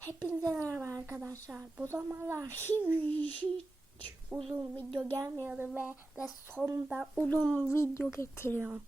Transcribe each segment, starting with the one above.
Hepinize merhaba arkadaşlar. Bu zamanlar hiç, hiç uzun video gelmiyordu ve ve sonunda uzun video getiriyorum.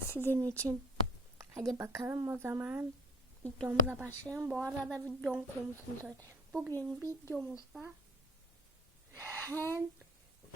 Sizin için. Hadi bakalım o zaman videomuza başlayalım. Bu arada videonun konusunu söyleyeyim. Bugün videomuzda hem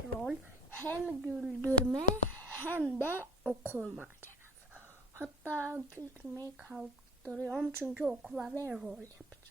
rol hem güldürme hem de macerası. Hatta güldürmeyi kaldırıyorum çünkü okula ve rol yapacağız.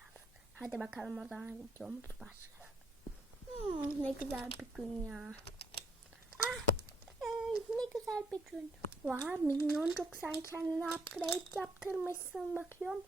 Hadi bakalım o zaman videomuz başlasın. Hmm, ne güzel bir gün ya. Ah, e, ne güzel bir gün. Vay minnoncuk sen kendine upgrade yaptırmışsın bakıyorum.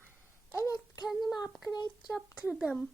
Evet kendime upgrade yaptırdım.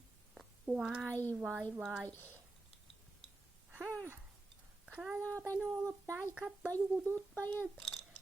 Vay vay vay. Ha, kanala abone olup like atmayı unutmayın.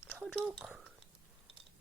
Çocuk.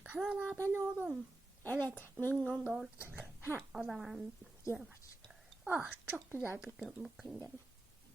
Kanala abone olun. Evet minyon doğru. Ha o zaman yavaş. Ah çok güzel bir gün bugün dedim.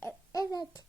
E- evet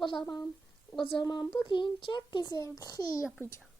o zaman o zaman bugün çok güzel bir şey yapacağım.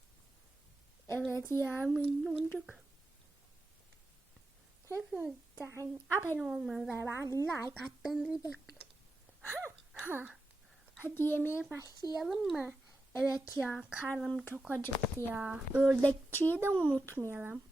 Evet ya minnoncuk. Hepinizden abone olmanızı ve like atmanızı bekliyorum. Ha, ha. Hadi yemeğe başlayalım mı? Evet ya karnım çok acıktı ya. Ördekçiyi de unutmayalım.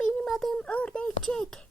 Benim adım Ördekçik.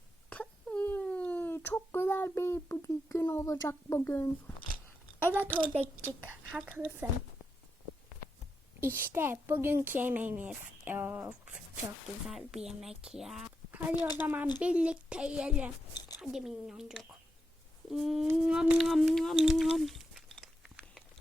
Ee, Çok güzel bir gün olacak bugün. Evet Ördekçik haklısın. İşte bugünkü yemeğimiz. Of, çok güzel bir yemek ya. Hadi o zaman birlikte yiyelim. Hadi minnoncuk. Nom nom nom nom.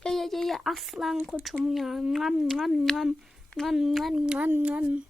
Ye ye ye ye aslan koçum ya. Nom nom nom. Nom nom nom nom.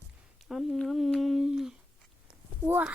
Nom nom nom. Vah.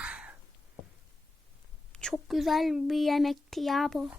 Çok güzel bir yemekti ya bu.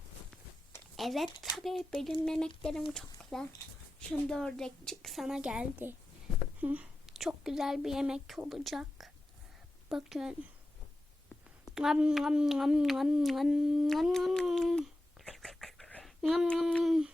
Evet tabii benim yemeklerim çok güzel. Şimdi ördekçik sana geldi. Çok güzel bir yemek olacak. Bakın. Nam nam nam nam nam nam nam. Nam nam.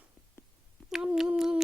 Nam nam nam.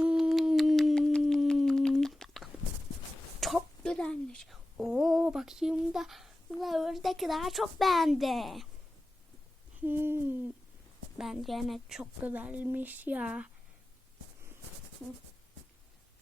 Çok güzelmiş. Oo bakayım da da ördek daha çok beğendi. Hmm. Bence yemek çok güzelmiş ya.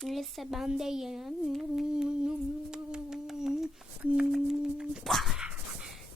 Neyse ben de yerim.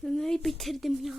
Yemeği bitirdim ya.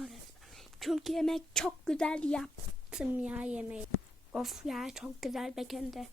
Çünkü yemek çok güzel yaptım ya yemeği. Of ya çok güzel bekende.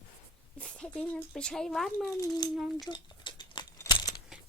İstediğiniz bir şey var mı minyoncu?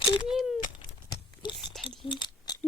Benim.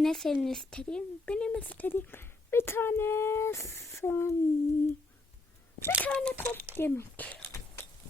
Ne senin istediğin? Benim istediğim bir tane son. Bir tane tost yemek.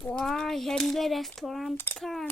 Vay hem de restorantan.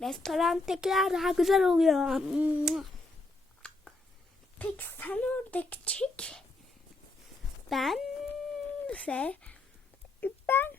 Restorantakiler daha güzel oluyor. Peki sen ördekçik? Ben ise ben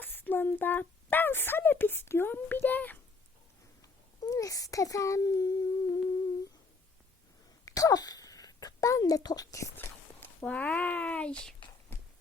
aslında ben salep istiyorum bir de istesem tost. Ben de tost istiyorum. Vay.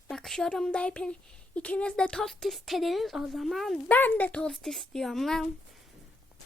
Bakıyorum da hepiniz ikiniz de tost istediniz. O zaman ben de tost istiyorum lan.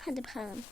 Hadi bakalım.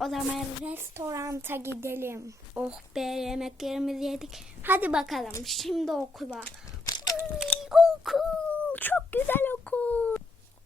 O zaman restoranta gidelim. Oh be yemeklerimizi yedik. Hadi bakalım şimdi okula. Uy, okul çok güzel okul.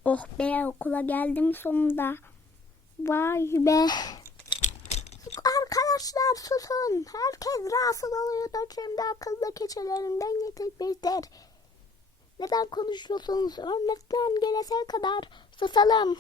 Oh be okula geldim sonunda. Vay be. Susun. Herkes rahatsız oluyor. Şimdi akıllı keçelerinden yeter. Neden konuşuyorsunuz? Öğretmen gelese kadar susalım.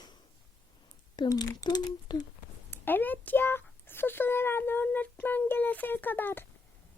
Dım dım dım. Evet ya. Susun hemen öğretmen gelese kadar.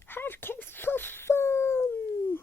Herkes sussun.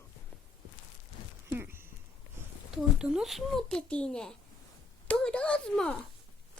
Duydunuz mu dediğini? Duydunuz mu?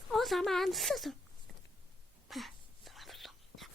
O zaman susun. Heh, tamam sonunda.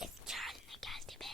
Eski haline geldi be.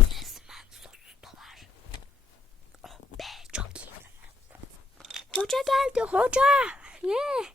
Resmen sustular. Oh be çok iyi. Geldi hoca. Ne?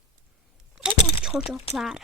Evet çocuklar.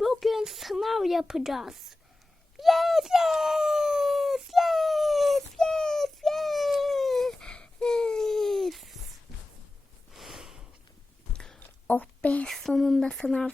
Bugün sınav yapacağız. Yes yes yes yes yes. Oh be sonunda sınav.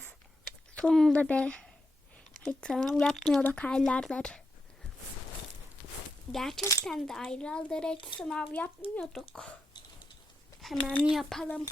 Sonunda be. Hiç sınav yapmıyorduk aylardır. gerçekten de ayrıldır hiç sınav yapmıyorduk. Hemen yapalım.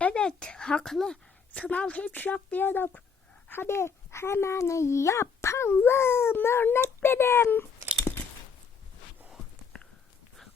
Evet, haklı. Sınav hiç yapmıyorduk. Hadi hemen yapalım öğretmenim.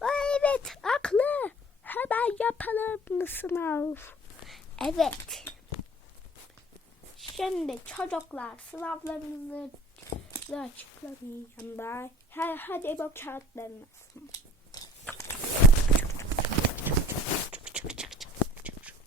Evet, haklı. Hemen yapalım sınav. Evet. Şimdi çocuklar sınavlarınızı açıklayın da. Hadi, bu kağıtlarınız.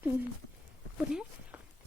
Bu ne?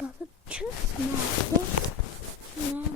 Balıkçı sınavda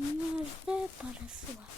nerede parası var?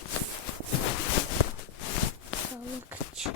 Balıkçı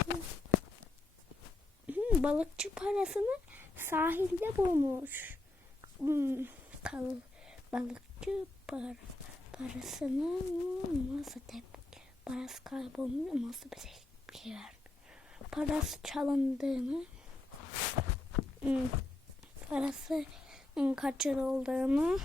Hmm, balıkçı parasını sahilde bulmuş. Hmm, kal balıkçı para, parasını nasıl tep parası kaybolmuş nasıl bir bir şey var. Parası çalındığını hmm, parası hmm, kaçırıldığını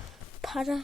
para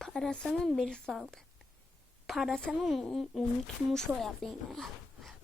parasının birisi aldı. Parasını un- unutmuş o yazıyı.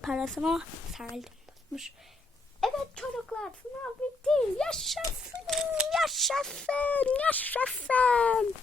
Parasını unutmuş. Evet çocuklar sınav bitti. Yaşasın, yaşasın, yaşasın.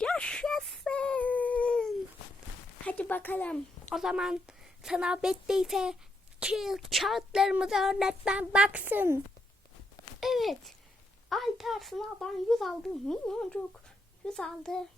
Yaşasın. Hadi bakalım. O zaman sınav bittiyse ki kağıtlarımızı öğretmen baksın. Evet. Alper sınavdan 100 aldı. Minyoncuk 100 aldı.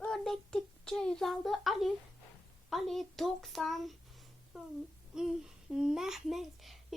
Ördektikçe 100 aldı. Ali Ali 90. Hmm, Mehmet e,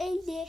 50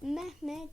Mehmet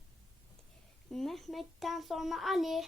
Mehmet'ten sonra Ali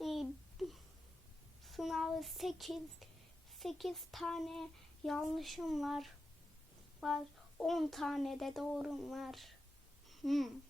e, sınavı 8 8 tane yanlışım var var 10 tane de doğrum var hmm.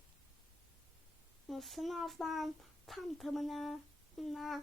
sınavdan tam tamına na,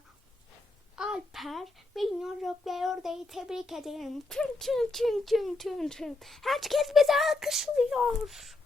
Alper, Minyoruk ve Ördeği tebrik ederim. Tün tün tün tün tün tün. Herkes bizi alkışlıyor.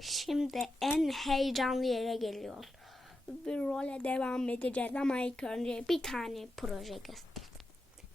Şimdi en heyecanlı yere geliyor. Bir role devam edeceğiz ama ilk önce bir tane proje göster.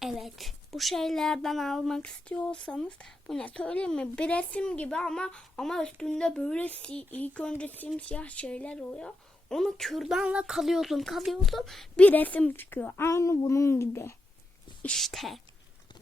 Evet, bu şeylerden almak istiyorsanız bu ne söyleyeyim mi? Bir resim gibi ama ama üstünde böyle si, ilk önce simsiyah şeyler oluyor. Onu kürdanla kalıyorsun kalıyorsun bir resim çıkıyor. Aynı bunun gibi. İşte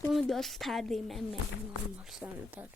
bunu gösterdiğime memnun olmuşsunuzdur.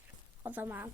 O zaman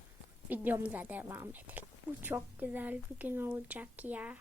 videomuza devam edelim. Bu çok güzel bir gün olacak ya.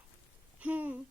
Hmm.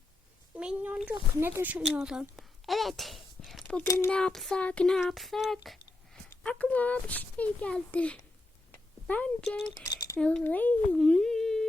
Minyoncuk ne düşünüyorsun? Evet. Bugün ne yapsak ne yapsak? Aklıma bir şey geldi. Bence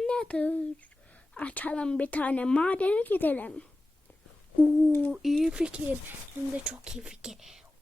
nedir? Açalım bir tane madene gidelim. Oo, iyi fikir. Hem de çok iyi fikir.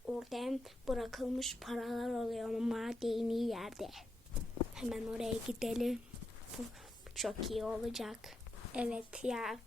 Oradan bırakılmış paralar oluyor madeni yerde. Hemen oraya gidelim. Bu çok iyi olacak. Evet ya.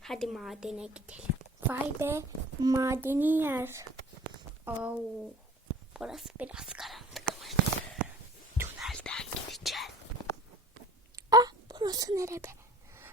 Hadi madene gidelim. Vay be madeni yer. Oo, burası biraz karanlık ama tünelden gideceğim. Ah burası nerede?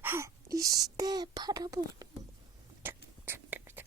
Ha, işte para buldum. Tık, tık, tık.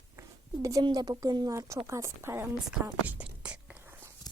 Bizim de bugünler çok az paramız kalmıştı. Tık,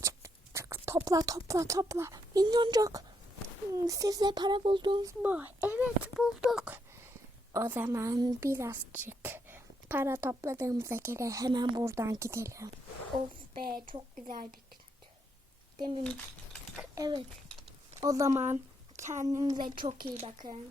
tık, tık. Topla topla topla. Minyoncuk. Hmm, Siz de para buldunuz mu? Evet bulduk. O zaman birazcık para topladığımıza göre hemen buradan gidelim. Of be çok güzel bir gün. Demin evet. O zaman kendinize çok iyi bakın.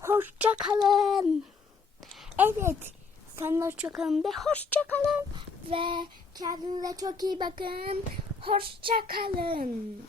Hoşça kalın. Evet. Sen hoşça kalın de hoşça kalın. Ve kendinize çok iyi bakın. Hoşça kalın.